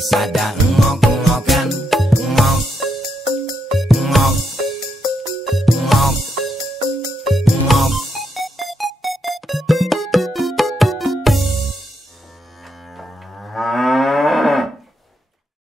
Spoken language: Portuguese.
sabe